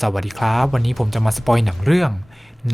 สวัสดีครับ วันนี้ผมจะมาสปอยหนังเรื่อง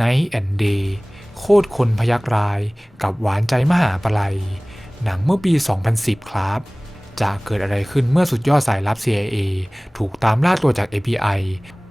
Night and Day โคตรคนพยักร้าย กับหวานใจมหาปลัย หนังเมื่อปี 2010 ครับ จะเกิดอะไรขึ้นเมื่อสุดยอดสายลับ CIA ถูกตามล่าตัวจาก FBI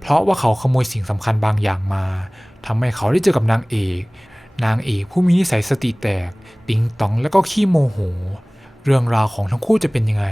เพราะว่าเขาขโมยสิ่งสำคัญบางอย่างมาทำให้เขาได้เจอกับนางเอก นางเอกผู้มีนิสัยสติแตก ติงตองและก็ขี้โมโหเรื่องราวของทั้งคู่จะเป็นยังไง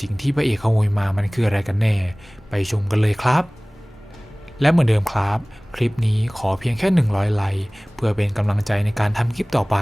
สิ่งที่พระเอกขโมยมามันคืออะไรกันแน่ ไปชมกันเลยครับ และเหมือนเดิมครับ คลิปนี้ขอเพียงแค่ 100 ไลค์เพื่อเป็นกำลังใจในการทำคลิปต่อไป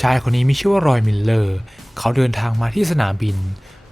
ชายคนนี้มีชื่อว่ารอยมิลเลอร์ เขาเดินทางมาที่สนามบิน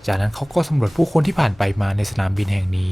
จากนั้นเขาก็สำรวจผู้คนที่ผ่านไปมาในสนามบินแห่งนี้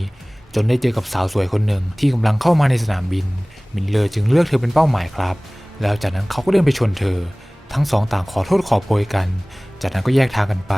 จนได้เจอกับสาวสวยคนหนึ่งที่กำลังเข้ามาในสนามบิน มิลเลอร์จึงเลือกเธอเป็นเป้าหมายครับ แล้วจากนั้นเขาก็เดินไปชนเธอ ทั้งสองต่างขอโทษขอโพยกัน จากนั้นก็แยกทางกันไป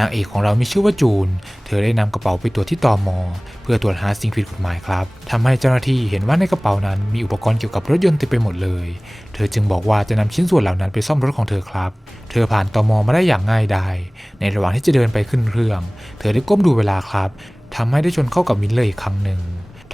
นางเอกของเรามีชื่อว่าจูน เธอได้นำกระเป๋าไปตรวจที่ตอมอเพื่อตรวจหาสิ่งผิดกฎหมายครับทำให้เจ้าหน้าที่เห็นว่าในกระเป๋านั้นมีอุปกรณ์เกี่ยวกับรถยนต์เต็มไปหมดเลย เธอจึงบอกว่าจะนำชิ้นส่วนเหล่านั้นไปซ่อมรถของเธอครับ เธอผ่านตอมอมาได้อย่างง่ายดายในระหว่างที่จะเดินไปขึ้นเครื่อง เธอได้ก้มดูเวลาครับทำให้ได้ชนเข้ากับมินเลอร์อีกครั้งหนึ่ง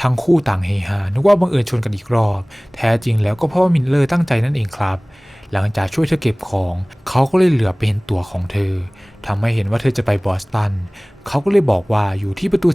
ทั้งคู่ต่างเฮฮานึกว่าบังเอิญชนกันอีกรอบ แท้จริงแล้วก็เพราะว่ามินเลอร์ตั้งใจนั่นเองครับ หลังจากช่วยเธอเก็บของ เขาก็เลยเหลือไปเห็นตัวของเธอทำให้เห็นว่าเธอจะไปบอสตัน เขาก็เลยบอกว่าอยู่ที่ประตู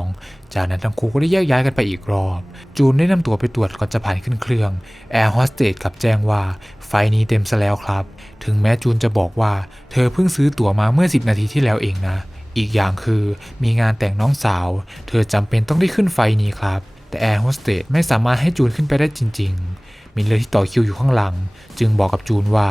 12 จากนั้นทั้งคู่ก็ได้แยกย้ายกันไปอีกรอบ จูนได้นำตัวไปตรวจก่อนจะผ่านขึ้นเครื่องแอร์โฮสเตสกลับแจ้งว่าไฟนี้เต็มซะแล้วครับ ถึงแม้จูนจะบอกว่า เธอเพิ่งซื้อตั๋วมาเมื่อ 10 นาทีที่แล้วเองนะ อีกอย่างคือมีงานแต่งน้องสาว เธอจำเป็นต้องได้ขึ้นไฟนี้ครับ แต่แอร์โฮสเตสไม่สามารถให้จูนขึ้นไปได้จริง ๆ มินเลยที่ต่อคิวอยู่ข้างหลัง จึงบอกกับจูนว่า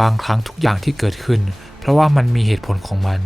บางครั้งทุกอย่างที่เกิดขึ้น เพราะว่ามันมีเหตุผลของมัน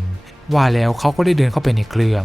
ว่าแล้วเขาก็ได้เดินเข้าไปในเครื่อง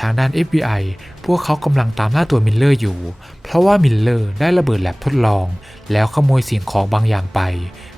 ทางด้าน FBI พวกเขากำลังตามล่าตัวมิลเลอร์อยู่ เพราะว่ามิลเลอร์ได้ระเบิดแลบทดลอง แล้วขโมยสิ่งของบางอย่างไป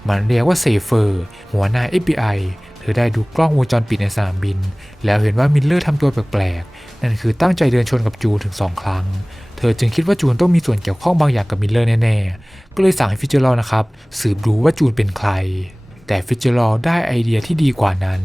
มันเรียกว่าเซเฟอร์ หัวหน้า FBI เธอได้ดูกล้องวงจรปิดในสนามบิน แล้วเห็นว่ามิลเลอร์ทำตัวแปลกๆ นั่นคือตั้งใจเดินชนกับจูนถึงสองครั้ง เธอจึงคิดว่าจูนต้องมีส่วนเกี่ยวข้องบางอย่างกับมิลเลอร์แน่ๆ ก็เลยสั่งให้ฟิชเจอร์นะครับ สืบดูว่าจูนเป็นใคร แต่ฟิชเจอร์ได้ไอเดียที่ดีกว่านั้น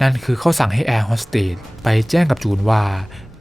นั่นคือเขาสั่งให้แอร์โฮสเตสไปแจ้งกับจูนว่า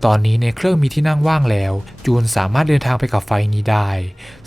ตอนนี้ในเครื่องมีที่นั่งว่างแล้ว จูนสามารถเดินทางไปกับไฟนี้ได้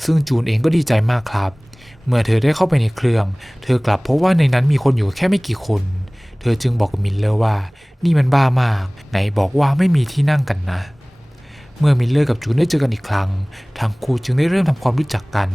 ซึ่งจูนเองก็ดีใจมากครับ เมื่อเธอได้เข้าไปในเครื่อง เธอกลับพบว่าในนั้นมีคนอยู่แค่ไม่กี่คน เธอจึงบอกกับมิลเลอร์ว่า นี่มันบ้ามาก ไหนบอกว่าไม่มีที่นั่งกันนะ เมื่อมิลเลอร์กับจูนได้เจอกันอีกครั้ง ทั้งคู่จึงได้เริ่มทำความรู้จักกัน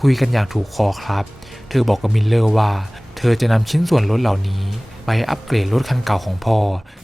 คุยกันอย่างถูกคอครับ เธอบอกกับมิลเลอร์ว่า เธอจะนำชิ้นส่วนรถเหล่านี้ ไปอัปเกรดรถคันเก่าของพ่อ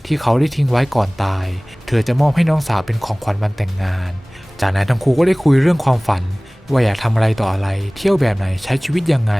ที่เขาได้ทิ้งไว้ก่อนตาย เธอจะมอบให้น้องสาวเป็นของขวัญวันแต่งงาน จากนั้นทั้งคู่ก็ได้คุยเรื่องความฝัน ว่าอยากทำอะไรต่ออะไร เที่ยวแบบไหนใช้ชีวิตยังไง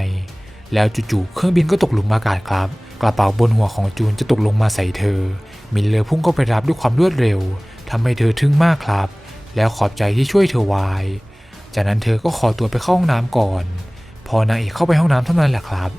แล้วจู่ๆเครื่องบินก็ตกหลุมอากาศครับกระเป๋าบนหัวของจูนจะตกลงมาใส่เธอ มิลเลอร์พุ่งเข้าไปรับด้วยความรวดเร็วทำให้เธอทึ่งมากครับ แล้วขอบใจที่ช่วยเธอไว้ จากนั้นเธอก็ขอตัวไปเข้าห้องน้ำก่อน พอนางเอกเข้าไปห้องน้ำเท่านั้นแหละครับ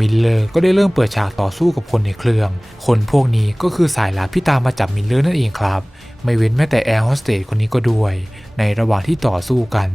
มิลเลอร์ก็ได้เริ่มเปิดฉากต่อสู้กับคนในเครื่อง คนพวกนี้ก็คือสายลับที่ตามมาจับมิลเลอร์นั่นเองครับ ไม่เว้นแม้แต่แอร์โฮสเตสคนนี้ก็ด้วย ในระหว่างที่ต่อสู้กัน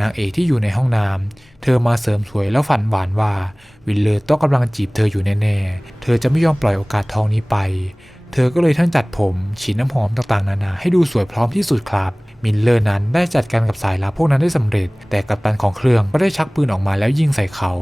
นางเอกที่อยู่ในห้องน้ำเธอมาเสริมสวยแล้วฝันหวานว่าวิลเลอร์ต้องกำลังจีบเธออยู่แน่ๆ เธอจะไม่ยอมปล่อยโอกาสทองนี้ไปเธอก็เลยทั้งจัดผมฉีดน้ำหอมต่างๆ นานาให้ดูสวยพร้อมที่สุดครับ มิลเลอร์นั้นได้จัดการกับสายลับพวกนั้นได้สำเร็จ แต่กัปตันของเครื่องก็ได้ชักปืนออกมาแล้วยิงใส่เขา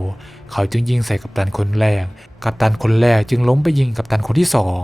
เขาจึงยิงใส่กัปตันคนแรก กัปตันคนแรกจึงล้มไปยิงกัปตันคนที่สอง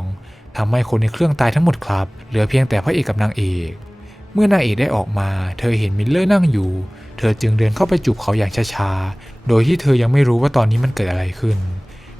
ทำให้คนในเครื่องตายทั้งหมดครับ เหลือเพียงแต่พระเอกกับนางเอก เมื่อนางเอกได้ออกมา เธอเห็นมิลเลอร์นั่งอยู่ เธอจึงเดินเข้าไปจูบเขาอย่างช้าๆ โดยที่เธอยังไม่รู้ว่าตอนนี้มันเกิดอะไรขึ้น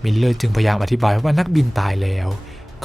มิลเลอร์จึงพยายามอธิบายว่านักบินตายแล้ว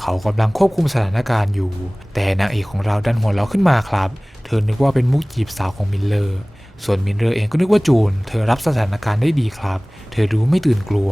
เขากำลังควบคุมสถานการณ์อยู่ แต่นางเอกของเราดันหัวเราขึ้นมาครับ เธอนึกว่าเป็นมุกจีบสาวของมิลเลอร์ ส่วนมิลเลอร์เองก็นึกว่าจูน เธอรับสถานการณ์ได้ดีครับ เธอดูไม่ตื่นกลัว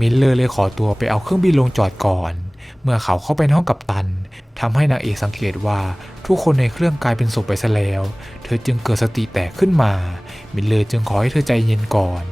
มิลเลอร์เลยขอตัวไปเอาเครื่องบินลงจอดก่อน เมื่อเขาเข้าไปในห้องกัปตันทำให้นางเอกสังเกตว่าทุกคนในเครื่องกลายเป็นศพไปซะแล้ว เธอจึงเกิดสติแตกขึ้นมา มิลเลอร์จึงขอให้เธอใจเย็นก่อน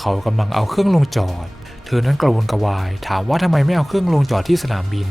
เขากำลังเอาเครื่องลงจอดเธอนั้นกระวนกระวาย ถามว่าทำไมไม่เอาเครื่องลงจอดที่สนามบิน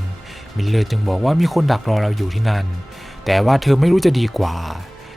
มิลเลอร์จึงบอกว่ามีคนดักรอเราอยู่ที่นั่น แต่ว่าเธอไม่รู้จะดีกว่า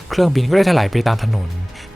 เครื่องบินก็ได้ถลายไปตามถนน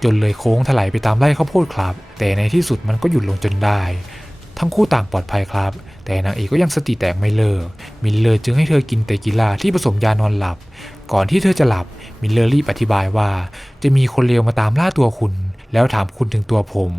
จนเลยโค้งถลายไปตามไร่ข้าวโพดครับ แต่ในที่สุดมันก็หยุดลงจนได้ ทั้งคู่ต่างปลอดภัยครับ แต่นางเอกก็ยังสติแตกไม่เลิก มิลเลอร์จึงให้เธอกินเตกิล่าที่ผสมยานอนหลับ ก่อนที่เธอจะหลับ มิลเลอร์รีบอธิบายว่า จะมีคนเลวมาตามล่าตัวคุณ แล้วถามคุณถึงตัวผม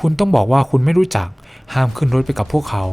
คุณต้องบอกว่าคุณไม่รู้จัก ห้ามขึ้นรถไปกับพวกเขา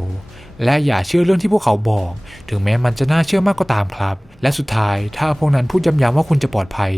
และอย่าเชื่อเรื่องที่พวกเขาบอก ถึงแม้มันจะน่าเชื่อมากก็ตามครับ และสุดท้ายถ้าพวกนั้นพูดย้ำๆว่าคุณจะปลอดภัย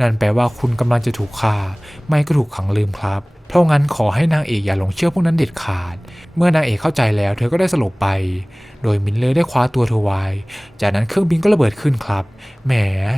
นั่นแปลว่าคุณกำลังจะถูกฆ่า ไม่ก็ถูกขังลืมครับ เพราะงั้นขอให้นางเอกอย่าหลงเชื่อพวกนั้นเด็ดขาด เมื่อนางเอกเข้าใจแล้ว เธอก็ได้สลบไป โดยมินเลอร์ได้คว้าตัวเธอไว้ จากนั้นเครื่องบินก็ระเบิดขึ้นครับ แหม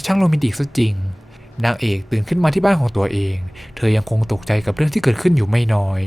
ช่างโรแมนติกซะจริง นางเอกตื่นขึ้นมาที่บ้านของตัวเอง เธอยังคงตกใจกับเรื่องที่เกิดขึ้นอยู่ไม่น้อย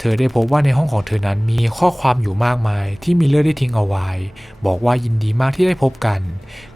เธอได้พบว่าในห้องของเธอนั้นมีข้อความอยู่มากมายที่มิลเลอร์ได้ทิ้งเอาไว้ บอกว่ายินดีมากที่ได้พบกัน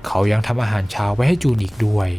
เขายังทำอาหารเช้าไว้ให้จูนอีกด้วย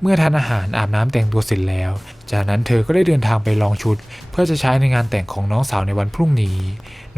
เมื่อทานอาหารอาบน้ำแต่งตัวเสร็จแล้ว จากนั้นเธอก็ได้เดินทางไปลองชุด เพื่อจะใช้ในงานแต่งของน้องสาวในวันพรุ่งนี้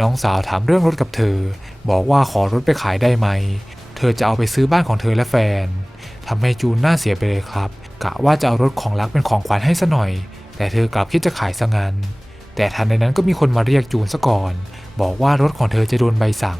น้องสาวถามเรื่องรถกับเธอ บอกว่าขอรถไปขายได้ไหม เธอจะเอาไปซื้อบ้านของเธอและแฟน ทำให้จูนน่าเสียไปเลยครับ กะว่าจะเอารถของรักเป็นของขวัญให้ซะหน่อย แต่เธอกลับคิดจะขายซะงั้น แต่ทันใดนั้นก็มีคนมาเรียกจูนซะก่อน บอกว่ารถของเธอจะโดนใบสั่ง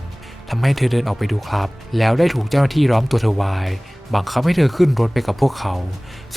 ทำให้เธอเดินออกไปดูครับ แล้วได้ถูกเจ้าหน้าที่ล้อมตัวเธอไว้บังคับให้เธอขึ้นรถไปกับพวกเขา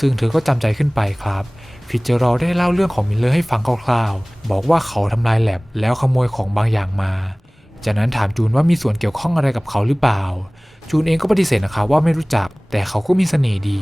ซึ่งเธอก็จำใจขึ้นไปครับฟิตเจอรอได้เล่าเรื่องของมิลเลอร์ให้ฟังคร่าวๆ บอกว่าเขาทำลายแลบแล้วขโมยของบางอย่างมา จากนั้นถามจูนว่ามีส่วนเกี่ยวข้องอะไรกับเขาหรือเปล่า จูนเองก็ปฏิเสธนะครับว่าไม่รู้จัก แต่เขาก็มีเสน่ห์ดี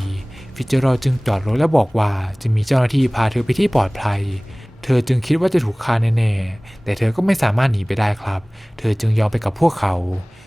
ฟิตเจอรอจึงจอดรถและบอกว่าจะมีเจ้าหน้าที่พาเธอไปที่ปลอดภัย เธอจึงคิดว่าจะถูกฆ่าแน่ๆ แต่เธอก็ไม่สามารถหนีไปได้ครับ เธอจึงยอมไปกับพวกเขา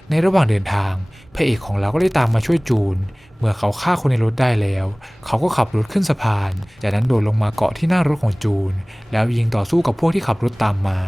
ในระหว่างเดินทาง พระเอกของเราก็ได้ตามมาช่วยจูน เมื่อเขาฆ่าคนในรถได้แล้ว เขาก็ขับรถขึ้นสะพาน จากนั้นโดดลงมาเกาะที่หน้ารถของจูน แล้วยิงต่อสู้กับพวกที่ขับรถตามมา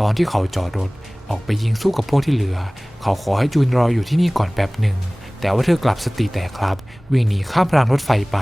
ตอนที่เขาจอดรถ ออกไปยิงสู้กับพวกที่เหลือ เขาขอให้จูนรออยู่ที่นี่ก่อนแป๊บหนึ่ง แต่ว่าเธอกลับสติแตกครับ วิ่งหนีข้ามรางรถไฟไป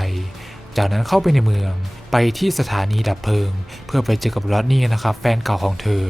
จากนั้นเข้าไปในเมือง ไปที่สถานีดับเพลิง เพื่อไปเจอกับรอดนี่นะครับ แฟนเก่าของเธอ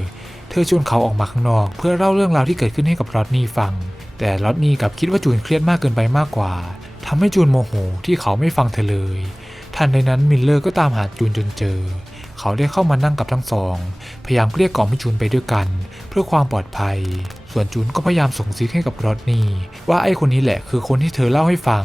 เธอชวนเขาออกมาข้างนอก เพื่อเล่าเรื่องราวที่เกิดขึ้นให้กับรอดนี่ฟัง แต่รอดนี่กลับคิดว่าจูนเครียดมากเกินไปมากกว่าทำให้จูนโมโหที่เขาไม่ฟังเธอเลย ทันใดนั้นมิลเลอร์ก็ตามหาจูนจนเจอ เขาได้เข้ามานั่งกับทั้งสอง พยายามเกลี้ยกล่อมให้จูนไปด้วยกัน เพื่อความปลอดภัย ส่วนจูนก็พยายามส่งซิกให้กับรอดนี่ว่าไอ้คนนี้แหละคือคนที่เธอเล่าให้ฟัง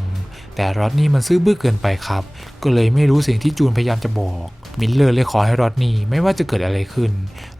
แต่รอดนี่มันซื่อบื้อเกินไปครับ ก็เลยไม่รู้สิ่งที่จูนพยายามจะบอกมิลเลอร์เลยขอให้รอดนี่ไม่ว่าจะเกิดอะไรขึ้น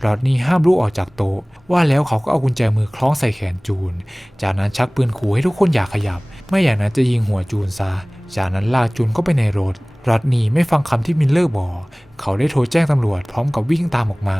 รอดนี่ห้ามลูกออกจากโต๊ะ ว่าแล้วเขาก็เอากุญแจมือคล้องใส่แขนจูน จากนั้นชักปืนขู่ให้ทุกคนอย่าขยับ ไม่อย่างนั้นจะยิงหัวจูนซะ จากนั้นลากจูนเข้าไปในรถ รอดนีไม่ฟังคำที่มิลเลอร์บอก เขาได้โทรแจ้งตำรวจพร้อมกับวิ่งตามออกมา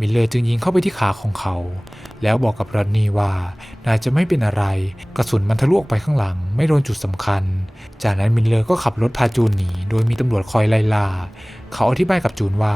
มิลเลอร์จึงยิงเข้าไปที่ขาของเขา แล้วบอกกับรอนนี่ว่านายจะไม่เป็นอะไร กระสุนมันทะลุออกไปข้างหลัง ไม่โดนจุดสำคัญ จากนั้นมิลเลอร์ก็ขับรถพาจูนหนี โดยมีตำรวจคอยไล่ล่า เขาอธิบายกับจูนว่า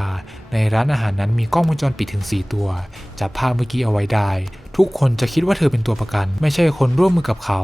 ในร้านอาหารนั้นมีกล้องวงจรปิดถึง 4 ตัวจับภาพเมื่อกี้เอาไว้ได้ ทุกคนจะคิดว่าเธอเป็นตัวประกัน ไม่ใช่คนร่วมมือกับเขา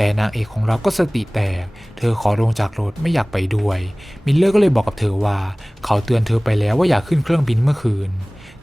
แต่นางเอกของเราก็สติแตก เธอขอลงจากรถไม่อยากไปด้วย มิลเลอร์ก็เลยบอกกับเธอว่า เขาเตือนเธอไปแล้วว่าอย่าขึ้นเครื่องบินเมื่อคืน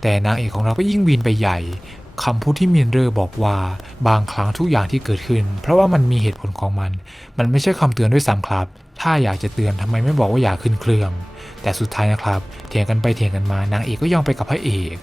แต่นางเอกของเราก็ยิ่งวีนไปใหญ่คำพูดที่มินเรอร์บอกว่าบางครั้งทุกอย่างที่เกิดขึ้น เพราะว่ามันมีเหตุผลของมัน มันไม่ใช่คำเตือนด้วยซ้ำครับ ถ้าอยากจะเตือนทำไมไม่บอกว่าอย่าขึ้นเครื่อง แต่สุดท้ายนะครับเถียงกันไปเถียงกันมานางเอกก็ยอมไปกับพระเอก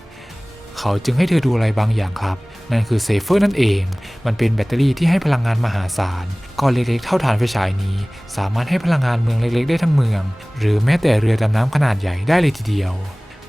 เขาจึงให้เธอดูอะไรบางอย่างครับ นั่นคือเซฟเฟอร์นั่นเอง มันเป็นแบตเตอรี่ที่ให้พลังงานมหาศาลก้อนเล็กๆเท่าฐานไฟฉายนี้ สามารถให้พลังงานเมืองเล็กๆได้ทั้งเมือง หรือแม้แต่เรือดำน้ำขนาดใหญ่ได้เลยทีเดียว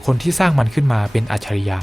คนที่สร้างมันขึ้นมาเป็นอัจฉริยะ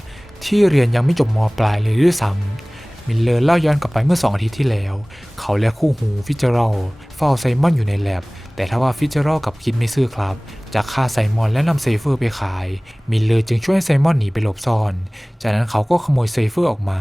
ที่เรียนยังไม่จบมปลายเลยด้วยซ้ำมิลเลอร์เล่าย้อนกลับไปเมื่อสองอาทิตย์ที่แล้ว เขาและคู่หูฟิชเจอรัลเฝ้าไซมอนอยู่ในแลบ แต่ถ้าว่าฟิชเจอรัลกับคิดไม่ซื่อครับจะฆ่าไซมอนและนำเซฟเฟอร์ไปขาย มิลเลอร์จึงช่วยไซมอนหนีไปหลบซ่อน จากนั้นเขาก็ขโมยเซฟเฟอร์ออกมา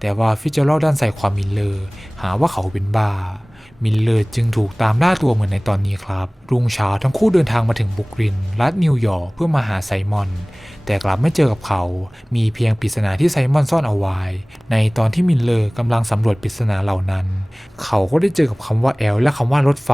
แต่ว่าฟิชเจอรัลด้านใส่ความมิลเลอร์หาว่าเขาเป็นบ้า มิลเลอร์จึงถูกตามล่าตัวเหมือนในตอนนี้ครับ รุ่งเช้าทั้งคู่เดินทางมาถึงบุกริน รัฐนิวยอร์กเพื่อมาหาไซมอน แต่กลับไม่เจอกับเขา มีเพียงปริศนาที่ไซมอนซ่อนเอาไว้ ในตอนที่มิลเลอร์กำลังสำรวจปริศนาเหล่านั้น เขาก็ได้เจอกับคำว่าแอลและคำว่ารถไฟ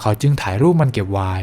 เขาจึงถ่ายรูปมันเก็บไว้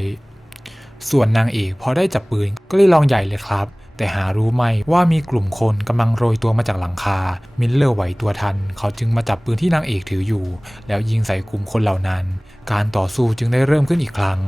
ส่วนนางเอกพอได้จับปืนก็เลยลองใหญ่เลยครับ แต่หารู้ไหมว่ามีกลุ่มคนกำลังโรยตัวมาจากหลังคา มิลเลอร์ไหวตัวทัน เขาจึงมาจับปืนที่นางเอกถืออยู่ แล้วยิงใส่กลุ่มคนเหล่านั้น การต่อสู้จึงได้เริ่มขึ้นอีกครั้ง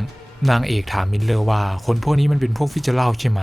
นางเอกถามมิลเลอร์ว่าคนพวกนี้มันเป็นพวกฟิชเจอรัลใช่ไหม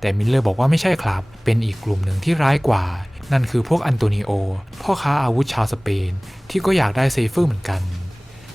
แต่มิลเลอร์บอกว่าไม่ใช่ครับ เป็นอีกกลุ่มหนึ่งที่ร้ายกว่านั่นคือพวกอันโตนิโอ พ่อค้าอาวุธชาวสเปน ที่ก็อยากได้เซฟเฟอร์เหมือนกัน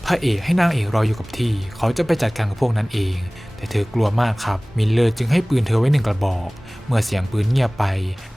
พระเอกให้นางเอกรออยู่กับที่ เขาจะไปจัดการกับพวกนั้นเอง แต่เธอกลัวมากครับ มิลเลอร์จึงให้ปืนเธอไว้หนึ่งกระบอก เมื่อเสียงปืนเงียบไป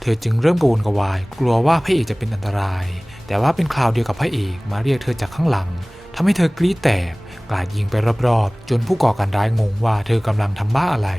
เธอจึงเริ่มกระวนกระวาย กลัวว่าพระเอกจะเป็นอันตราย แต่ว่าเป็นคราวเดียวกับพระเอกมาเรียกเธอจากข้างหลังทำให้เธอกรีดแตกกราดยิงไปรอบๆ จนผู้ก่อการร้ายงงว่าเธอกำลังทำบ้าอะไร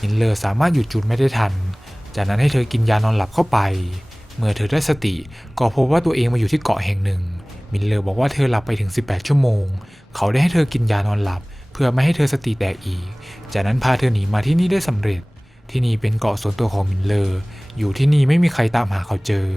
มิลเลอร์สามารถหยุดจูนไม่ได้ทัน จากนั้นให้เธอกินยานอนหลับเข้าไป เมื่อเธอได้สติ ก็พบว่าตัวเองมาอยู่ที่เกาะแห่งหนึ่ง มิลเลอร์บอกว่าเธอหลับไปถึง 18 ชั่วโมง เขาได้ให้เธอกินยานอนหลับ เพื่อไม่ให้เธอสติแตกอีก จากนั้นพาเธอหนีมาที่นี่ได้สำเร็จ ที่นี่เป็นเกาะส่วนตัวของมิลเลอร์ อยู่ที่นี่ไม่มีใครตามหาเขาเจอ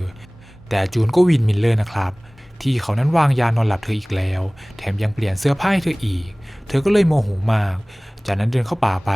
แต่จูนก็วินมิลเลอร์นะครับ ที่เขานั้นวางยานอนหลับเธออีกแล้ว แถมยังเปลี่ยนเสื้อผ้าให้เธออีก เธอก็เลยโมโหมาก จากนั้นเดินเข้าป่าไป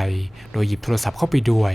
โดยหยิบโทรศัพท์เข้าไปด้วย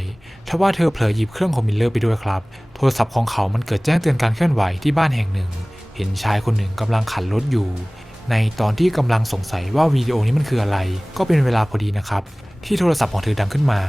ทว่าเธอเผลอหยิบเครื่องของมิลเลอร์ไปด้วยครับ โทรศัพท์ของเขามันเกิดแจ้งเตือนการเคลื่อนไหวที่บ้านแห่งหนึ่ง เห็นชายคนหนึ่งกำลังขันรถอยู่ ในตอนที่กำลังสงสัยว่าวิดีโอนี้มันคืออะไร ก็เป็นเวลาพอดีนะครับ ที่โทรศัพท์ของเธอดังขึ้นมา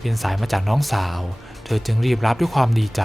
เป็นสายมาจากน้องสาว เธอจึงรีบรับด้วยความดีใจ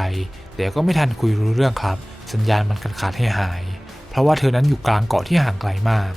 แต่ก็ไม่ทันคุยรู้เรื่องครับ สัญญาณมันขาดขาดให้หาย เพราะว่าเธอนั้นอยู่กลางเกาะที่ห่างไกลมาก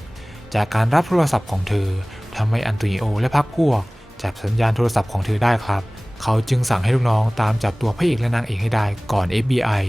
จากการรับโทรศัพท์ของเธอทำให้อันโตนิโอและพรรคพวกจับสัญญาณโทรศัพท์ของเธอได้ครับ เขาจึงสั่งให้ลูกน้องตามจับตัวพระเอกและนางเอกให้ได้ก่อน FBI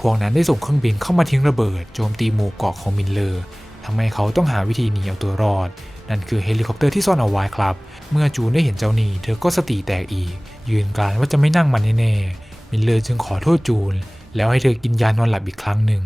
พวกนั้นได้ส่งเครื่องบินเข้ามาทิ้งระเบิดโจมตีหมู่เกาะของมิลเลอร์ทำให้เขาต้องหาวิธีหนีเอาตัวรอด นั่นคือเฮลิคอปเตอร์ที่ซ่อนเอาไว้ครับ เมื่อจูนได้เห็นเจ้าหนี้เธอก็สติแตกอีก ยืนกรานว่าจะไม่นั่งมันแน่ๆมิลเลอร์จึงขอโทษจูน แล้วให้เธอกินยานอนหลับอีกครั้งหนึ่ง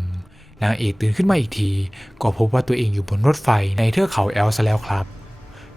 นางเอกตื่นขึ้นมาอีกที ก็พบว่าตัวเองอยู่บนรถไฟในเทือกเขาแอลซะแล้วครับ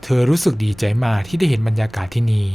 เธอรู้สึกดีใจมากที่ได้เห็นบรรยากาศที่นี่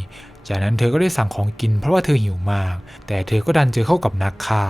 จากนั้นเธอก็ได้สั่งของกินเพราะว่าเธอหิวมาก แต่เธอก็ดันเจอเข้ากับนักฆ่า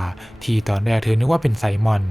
ที่ตอนแรกเธอนึกว่าเป็นไซมอน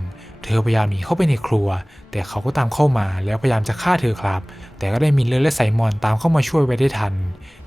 เธอพยายามหนีเข้าไปในครัว แต่เขาก็ตามเข้ามาแล้วพยายามจะฆ่าเธอครับ แต่ก็ได้มิลเลอร์และไซมอนตามเข้ามาช่วยไว้ได้ทัน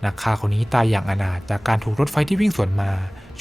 นักฆ่าคนนี้ตายอย่างอนาถจากการถูกรถไฟที่วิ่งสวนมา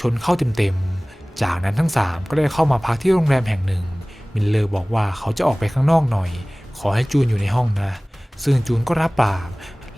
ชนเข้าเต็มๆ จากนั้นทั้งสามก็ได้เข้ามาพักที่โรงแรมแห่งหนึ่ง มิลเลอร์บอกว่าเขาจะออกไปข้างนอกหน่อย ขอให้จูนอยู่ในห้องนะ ซึ่งจูนก็รับปาก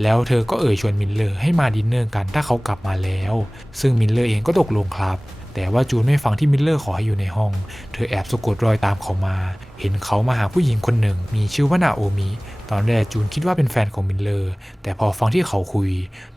แล้วเธอก็เอ่ยชวนมิลเลอร์ให้มาดินเนอร์กันถ้าเขากลับมาแล้ว ซึ่งมิลเลอร์เองก็ตกลงครับ แต่ว่าจูนไม่ฟังที่มิลเลอร์ขอให้อยู่ในห้อง เธอแอบสะกดรอยตามเขามา เห็นเขามาหาผู้หญิงคนหนึ่ง มีชื่อว่านาโอมิ ตอนแรกจูนคิดว่าเป็นแฟนของมิลเลอร์ แต่พอฟังที่เขาคุย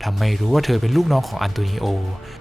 ทำให้รู้ว่าเธอเป็นลูกน้องของอันโตนิโอ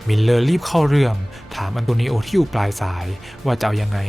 มิลเลอร์รีบเข้าเรื่อง ถามอันโตนิโอที่อยู่ปลายสาย ว่าจะเอายังไง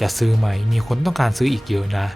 จะซื้อไหม มีคนต้องการซื้ออีกเยอะนะ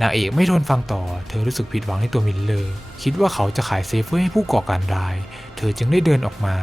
นางเอกไม่ทนฟังต่อ เธอรู้สึกผิดหวังในตัวมิลเลอร์ คิดว่าเขาจะขายเซฟเวอร์ให้ผู้ก่อการร้าย เธอจึงได้เดินออกมา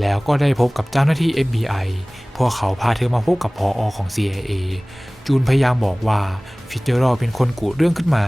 แล้วก็ได้พบกับเจ้าหน้าที่ FBI พวกเขาพาเธอมาพบกับพออของ CIA จูนพยายามบอกว่าฟิเจอรอเป็นคนกุเรื่องขึ้นมา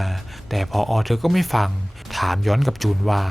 แต่พออเธอก็ไม่ฟัง ถามย้อนกับจูนว่า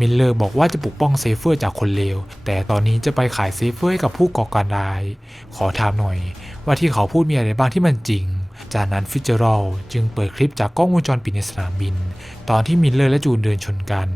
มิลเลอร์บอกว่าจะปกป้องเซฟเฟอร์จากคนเลว แต่ตอนนี้จะไปขายเซฟเฟอร์ให้กับผู้ก่อการร้าย ขอถามหน่อย ว่าที่เขาพูดมีอะไรบ้างที่มันจริง จากนั้นฟิตเจอรัลจึงเปิดคลิปจากกล้องวงจรปิดในสนามบิน ตอนที่มิลเลอร์และจูนเดินชนกัน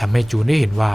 ทำให้จูนได้เห็นว่า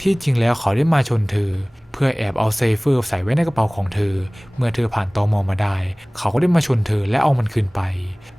ที่จริงแล้วเขาได้มาชนเธอ เพื่อแอบเอาเซฟเฟอร์ใส่ไว้ในกระเป๋าของเธอ เมื่อเธอผ่านตอมอมาได้ เขาก็ได้มาชนเธอและเอามันคืนไป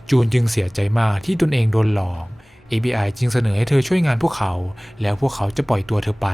จูนจึงเสียใจมากที่ตนเองโดนหลอก ABI จึงเสนอให้เธอช่วยงานพวกเขา แล้วพวกเขาจะปล่อยตัวเธอไป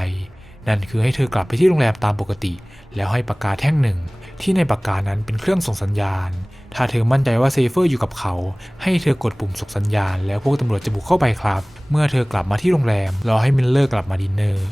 นั่นคือให้เธอกลับไปที่โรงแรมตามปกติ แล้วให้ปากกาแท่งหนึ่ง ที่ในปากกานั้นเป็นเครื่องส่งสัญญาณ ถ้าเธอมั่นใจว่าเซฟเฟอร์อยู่กับเขา ให้เธอกดปุ่มส่งสัญญาณ แล้วพวกตำรวจจะบุกเข้าไปครับ เมื่อเธอกลับมาที่โรงแรมรอให้มิลเลอร์กลับมาดินเนอร์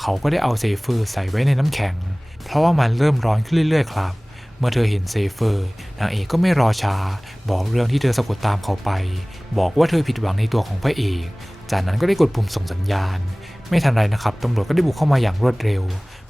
เขาก็ได้เอาเซฟเฟอร์ใส่ไว้ในน้ำแข็ง เพราะว่ามันเริ่มร้อนขึ้นเรื่อยๆครับ เมื่อเธอเห็นเซฟเฟอร์นางเอกก็ไม่รอช้า บอกเรื่องที่เธอสะกดตามเขาไป บอกว่าเธอผิดหวังในตัวของพระเอก จากนั้นก็ได้กดปุ่มส่งสัญญาณ ไม่ทันไรนะครับตำรวจก็ได้บุกเข้ามาอย่างรวดเร็ว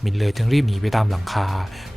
มิลเลอร์จึงรีบหนีไปตามหลังคา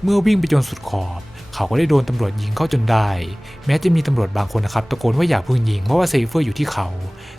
เมื่อวิ่งไปจนสุดขอบ เขาก็ได้โดนตำรวจยิงเข้าจนได้ แม้จะมีตำรวจบางคนนะครับตะโกนว่าอย่าพิ่งยิงเพราะว่าเซฟเฟอร์อยู่ที่เขา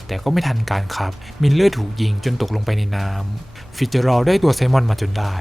แต่ก็ไม่ทันการครับ มิลเลอร์ถูกยิงจนตกลงไปในน้ำฟิเจอรัลได้ตัวไซมอนมาจนได้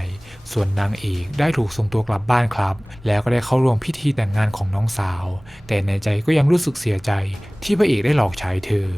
ส่วนนางเอกได้ถูกส่งตัวกลับบ้านครับ แล้วก็ได้เข้าร่วมพิธีแต่งงานของน้องสาว แต่ในใจก็ยังรู้สึกเสียใจที่พระเอกได้หลอกใช้เธอ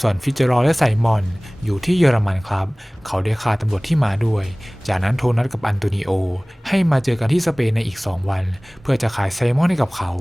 ส่วนฟิตเจอรอลและไซมอนอยู่ที่เยอรมันครับ เขาได้ฆ่าตำรวจที่มาด้วย จากนั้นโทรนัดกับอันโตนิโอ ให้มาเจอกันที่สเปนในอีก 2 วัน เพื่อจะขายไซมอนให้กับเขา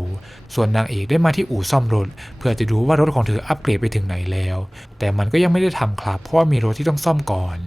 ส่วนนางเอกได้มาที่อู่ซ่อมรถ เพื่อจะดูว่ารถของเธออัปเกรดไปถึงไหนแล้ว แต่มันก็ยังไม่ได้ทำครับ เพราะว่ามีรถที่ต้องซ่อมก่อน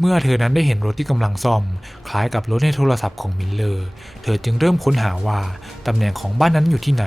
เมื่อเธอนั้นได้เห็นรถที่กำลังซ่อม คล้ายกับรถในโทรศัพท์ของมิลเลอร์ เธอจึงเริ่มค้นหาว่าตำแหน่งของบ้านนั้นอยู่ที่ไหน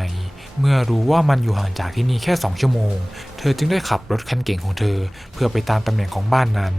เมื่อรู้ว่ามันอยู่ห่างจากที่นี่แค่ 2 ชั่วโมง เธอจึงได้ขับรถคันเก่งของเธอ เพื่อไปตามตำแหน่งของบ้านนั้น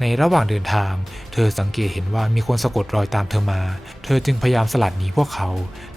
ในระหว่างเดินทาง เธอสังเกตเห็นว่ามีคนสะกดรอยตามเธอมา เธอจึงพยายามสลัดหนีพวกเขา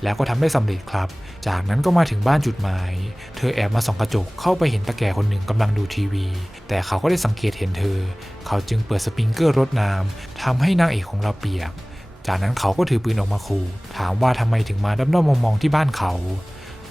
แล้วก็ทำได้สำเร็จครับ จากนั้นก็มาถึงบ้านจุดหมาย เธอแอบมาส่องกระจกเข้าไปเห็นตาแก่คนหนึ่งกำลังดูทีวี แต่เขาก็ได้สังเกตเห็นเธอ เขาจึงเปิดสปริงเกอร์รดน้ำทำให้นางเอกของเราเปียก จากนั้นเขาก็ถือปืนออกมาขู่ถามว่าทำไมถึงมาด้อมๆมองๆที่บ้านเขา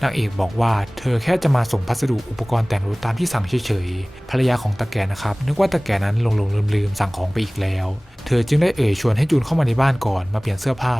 นางเอกบอกว่าเธอแค่จะมาส่งพัสดุอุปกรณ์แต่งรถตามที่สั่งเฉยๆ ภรรยาของตาแก่นะครับ นึกว่าตาแก่นั้นหลงๆลืมๆสั่งของไปอีกแล้ว เธอจึงได้เอ่ยชวนให้จูนเข้ามาในบ้านก่อนมาเปลี่ยนเสื้อผ้า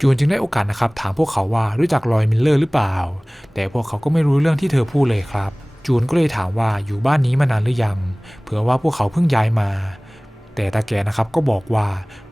จูนจึงได้โอกาสนะครับ ถามพวกเขาว่ารู้จักรอยมิลเลอร์หรือเปล่า แต่พวกเขาก็ไม่รู้เรื่องที่เธอพูดเลยครับ จูนก็เลยถามว่าอยู่บ้านนี้มานานหรือยัง เผื่อว่าพวกเขาเพิ่งย้ายมา แต่ตาแก่นะครับก็บอกว่า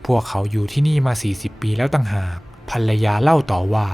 พวกเขาอยู่ที่นี่มา 40 ปีแล้วต่างหาก ภรรยาเล่าต่อว่า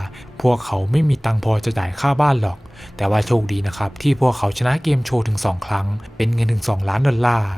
พวกเขาไม่มีตังพอจะจ่ายค่าบ้านหรอก แต่ว่าโชคดีนะครับ ที่พวกเขาชนะเกมโชว์ถึง 2 ครั้ง เป็นเงินถึง 2 ล้านดอลลาร์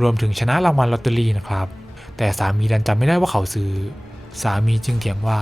รวมถึงชนะรางวัลลอตเตอรี่นะครับ แต่สามีดันจำไม่ได้ว่าเขาซื้อ สามีจึงเถียงว่า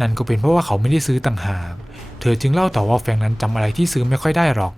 นั่นก็เป็นเพราะว่าเขาไม่ได้ซื้อต่างหาก เธอจึงเล่าต่อว่าแฟรงค์นั้นจำอะไรที่ซื้อไม่ค่อยได้หรอก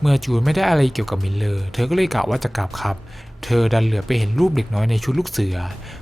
เมื่อจูนไม่ได้อะไรเกี่ยวกับมิลเลอร์ เธอก็เลยกะว่าจะกลับครับ เธอดันเหลือไปเห็นรูปเด็กน้อยในชุดลูกเสือ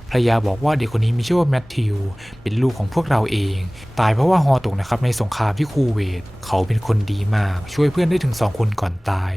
ภรรยาบอกว่าเด็กคนนี้มีชื่อว่าแมทธิว เป็นลูกของพวกเราเอง ตายเพราะว่าฮอตกนะครับในสงครามที่คูเวต เขาเป็นคนดีมาก ช่วยเพื่อนได้ถึงสองคนก่อนตาย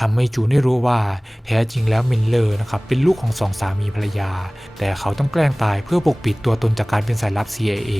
ทำให้จูนได้รู้ว่าแท้จริงแล้วมิลเลอร์นะครับเป็นลูกของสองสามีภรรยา แต่เขาต้องแกล้งตายเพื่อปกปิดตัวตนจากการเป็นสายลับ CIA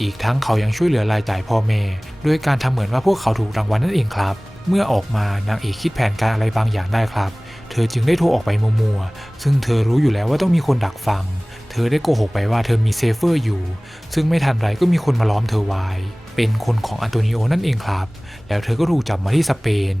อีกทั้งเขายังช่วยเหลือรายจ่ายพ่อแม่ด้วยการทำเหมือนว่าพวกเขาถูกรางวัลนั่นเองครับ เมื่อออกมานางเอกคิดแผนการอะไรบางอย่างได้ครับ เธอจึงได้โทรออกไปมัวๆ ซึ่งเธอรู้อยู่แล้วว่าต้องมีคนดักฟัง เธอได้โกหกไปว่าเธอมีเซฟเฟอร์อยู่ ซึ่งไม่ทันไรก็มีคนมาล้อมเธอไว้ เป็นคนของอันโตนิโอนั่นเองครับ แล้วเธอก็ถูกจับมาที่สเปน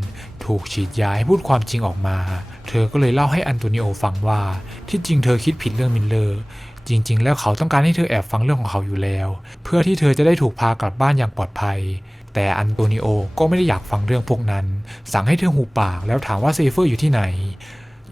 ถูกฉีดยาให้พูดความจริงออกมา เธอก็เลยเล่าให้อันโตนิโอฟังว่า ที่จริงเธอคิดผิดเรื่องมิลเลอร์ จริง ๆ แล้วเขาต้องการให้เธอแอบฟังเรื่องของเขาอยู่แล้ว เพื่อที่เธอจะได้ถูกพากลับบ้านอย่างปลอดภัยแต่อันโตนิโอก็ไม่ได้อยากฟังเรื่องพวกนั้น สั่งให้เธอหูปากแล้วถามว่าเซฟเฟอร์อยู่ที่ไหน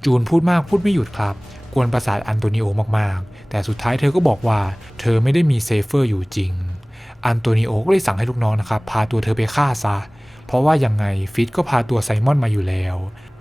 จูนพูดมากพูดไม่หยุดครับ กวนประสาทอันโตนิโอมากๆ แต่สุดท้ายเธอก็บอกว่า เธอไม่ได้มีเซฟเฟอร์อยู่จริง อันโตนิโอก็เลยสั่งให้ลูกน้องนะครับ พาตัวเธอไปฆ่าซะ เพราะว่ายังไงฟิตก็พาตัวไซมอนมาอยู่แล้ว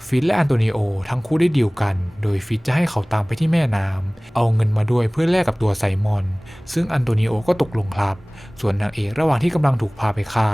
ฟิตและอันโตนิโอทั้งคู่ได้ดีลกัน โดยฟิตจะให้เขาตามไปที่แม่น้ำเอาเงินมาด้วยเพื่อแลกกับตัวไซมอน ซึ่งอันโตนิโอก็ตกลงครับ ส่วนนางเอกระหว่างที่กำลังถูกพาไปฆ่า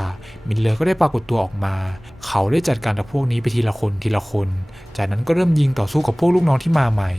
มิลเลอร์ก็ได้ปรากฏตัวออกมา เขาได้จัดการกับพวกนี้ไปทีละคนทีละคน จากนั้นก็เริ่มยิงต่อสู้กับพวกลูกน้องที่มาใหม่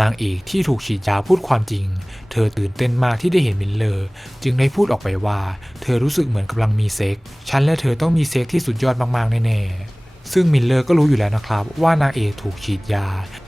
นางเอกที่ถูกฉีดยาพูดความจริง เธอตื่นเต้นมากที่ได้เห็นมิลเลอร์ จึงได้พูดออกไปว่า เธอรู้สึกเหมือนกำลังมีเซ็กฉันและเธอต้องมีเซ็กที่สุดยอดมากๆแน่ๆ ซึ่งมิลเลอร์ก็รู้อยู่แล้วนะครับ ว่านางเอกถูกฉีดยา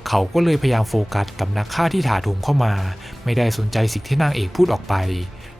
เขาก็เลยพยายามโฟกัสกับนักฆ่าที่ถาโถมเข้ามา ไม่ได้สนใจสิ่งที่นางเอกพูดออกไป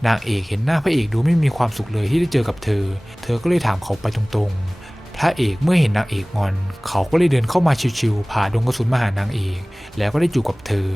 นางเอกเห็นหน้าพระเอกดูไม่มีความสุขเลยที่ได้เจอกับเธอ เธอก็เลยถามเขาไปตรงๆ พระเอกเมื่อเห็นนางเอกงอน เขาก็เลยเดินเข้ามาชิวๆผ่าดงกระสุนมาหานางเอก แล้วก็ได้จูบกับเธอ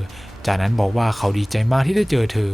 จากนั้นบอกว่าเขาดีใจมากที่ได้เจอเธอ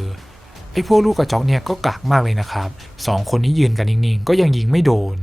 ไอ้พวกลูกกระจอกเนี่ยก็กากมากเลยนะครับสองคนนี้ยืนกันนิ่งๆ ก็ยังยิงไม่โดน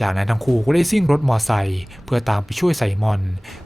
จากนั้นทั้งคู่ก็ได้ซิ่งรถมอไซค์เพื่อตามไปช่วยไซมอน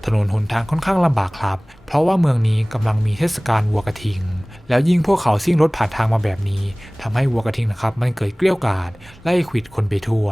ถนนหนทางค่อนข้างลำบากครับ เพราะว่าเมืองนี้กำลังมีเทศกาลวัวกระทิง แล้วยิ่งพวกเขาซิ่งรถผ่านทางมาแบบนี้ทำให้วัวกระทิงนะครับมันเกิดเกลี้ยวกาดไล่ขวิดคนไปทั่ว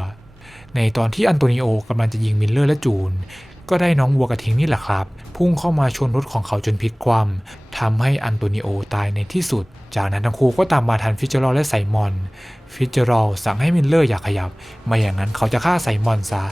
ในตอนที่อันโตนิโอกำลังจะยิงมิลเลอร์และจูน ก็ได้น้องวัวกระทิงนี่แหละครับ พุ่งเข้ามาชนรถของเขาจนพลิกคว่ำทำให้อันโตนิโอตายในที่สุด จากนั้นทั้งคู่ก็ตามมาทันฟิเจอรอลและไซมอน ฟิเจอรอลสั่งให้มิลเลอร์อย่าขยับ ไม่อย่างนั้นเขาจะฆ่าไซมอนซะ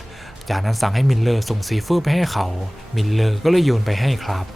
จากนั้นสั่งให้มิลเลอร์ส่งซีฟูไปให้เขา มิลเลอร์ก็เลยโยนไปให้ครับ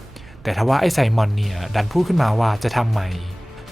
แต่ทว่าไอ้ไซมอนเนี่ยดันพูดขึ้นมาว่าจะทำใหม่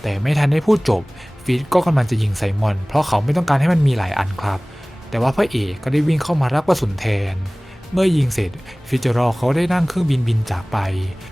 แต่ไม่ทันได้พูดจบ ฟิตก็กำลังจะยิงไซมอน เพราะเขาไม่ต้องการให้มันมีหลายอันครับ แต่ว่าพระเอกก็ได้วิ่งเข้ามารับกระสุนแทน เมื่อยิงเสร็จฟิเจอรอเขาได้นั่งเครื่องบินบินจากไป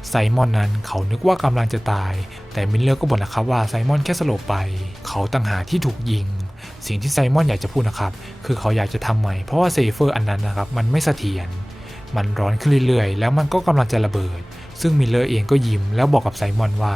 ไซมอนนั้นเขานึกว่ากำลังจะตาย แต่มิลเลอร์ก็บอกนะครับว่าไซมอนแค่สลบไป เขาต่างหากที่ถูกยิง สิ่งที่ไซมอนอยากจะพูดนะครับ คือเขาอยากจะทำใหม่เพราะว่าเซฟเฟอร์อันนั้นนะครับมันไม่เสถียรมันร้อนขึ้นเรื่อยๆ แล้วมันก็กำลังจะระเบิด ซึ่งมิลเลอร์เองก็ยิ้มแล้วบอกกับไซมอนว่า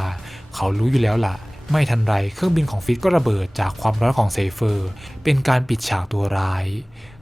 เขารู้อยู่แล้วล่ะ ไม่ทันไรเครื่องบินของฟิตก็ระเบิดจากความร้อนของเซเฟอร์ เป็นการปิดฉากตัวร้าย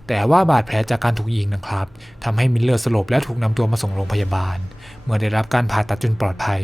แต่ว่าบาดแผลจากการถูกยิงนะครับทำให้มิลเลอร์สลบและถูกนำตัวมาส่งโรงพยาบาล เมื่อได้รับการผ่าตัดจนปลอดภัย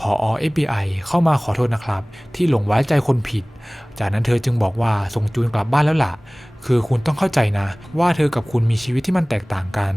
พอ FBI เข้ามาขอโทษนะครับ ที่หลงไว้ใจคนผิด จากนั้นเธอจึงบอกว่าส่งจูนกลับบ้านแล้วล่ะ คือคุณต้องเข้าใจนะ ว่าเธอกับคุณมีชีวิตที่มันแตกต่างกัน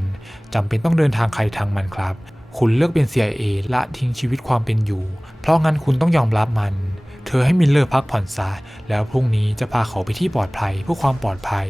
จำเป็นต้องเดินทางใครทางมันครับ คุณเลือกเป็น CIA ละทิ้งชีวิตความเป็นอยู่ เพราะงั้นคุณต้องยอมรับมัน เธอให้มิลเลอร์พักผ่อนซะแล้วพรุ่งนี้จะพาเขาไปที่ปลอดภัยเพื่อความปลอดภัย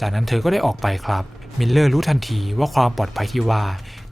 จากนั้นเธอก็ได้ออกไปครับ มิลเลอร์รู้ทันทีว่าความปลอดภัยที่ว่า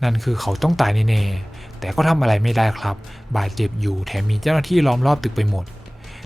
นั่นคือเขาต้องตายแน่ๆแต่ก็ทำอะไรไม่ได้ครับ บาดเจ็บอยู่แถมมีเจ้าหน้าที่ล้อมรอบตึกไปหมด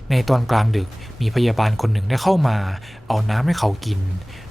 ในตอนกลางดึกมีพยาบาลคนหนึ่งได้เข้ามา เอาน้ำให้เขากิน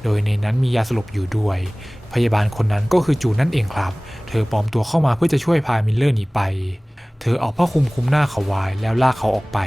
โดยในนั้นมียาสลบอยู่ด้วย พยาบาลคนนั้นก็คือจูนนั่นเองครับ เธอปลอมตัวเข้ามาเพื่อจะช่วยพามิลเลอร์หนีไปเธอเอาผ้าคลุมคลุมหน้าเขาไว้แล้วลากเขาออกไป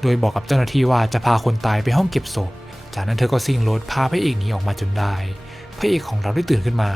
โดยบอกกับเจ้าหน้าที่ว่าจะพาคนตายไปห้องเก็บศพ จากนั้นเธอก็ซิ่งรถพาพระเอกหนีออกมาจนได้ พระเอกของเราได้ตื่นขึ้นมา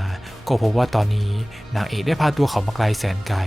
ก็พบว่าตอนนี้นางเอกได้พาตัวเขามาไกลแสนไกล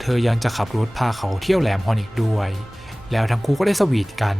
เธอยังจะขับรถพาเขาเที่ยวแหลมฮอนอีกด้วย แล้วทั้งคู่ก็ได้สวีทกัน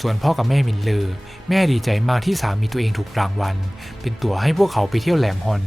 ส่วนพ่อกับแม่มินเลอร์แม่ดีใจมากที่สามีตัวเองถูกรางวัล เป็นตั๋วให้พวกเขาไปเที่ยวแหลมฮอน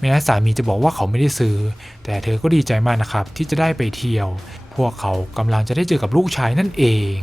แม้สามีจะบอกว่าเขาไม่ได้ซื้อ แต่เธอก็ดีใจมากนะครับที่จะได้ไปเที่ยว พวกเขากำลังจะได้เจอกับลูกชายนั่นเอง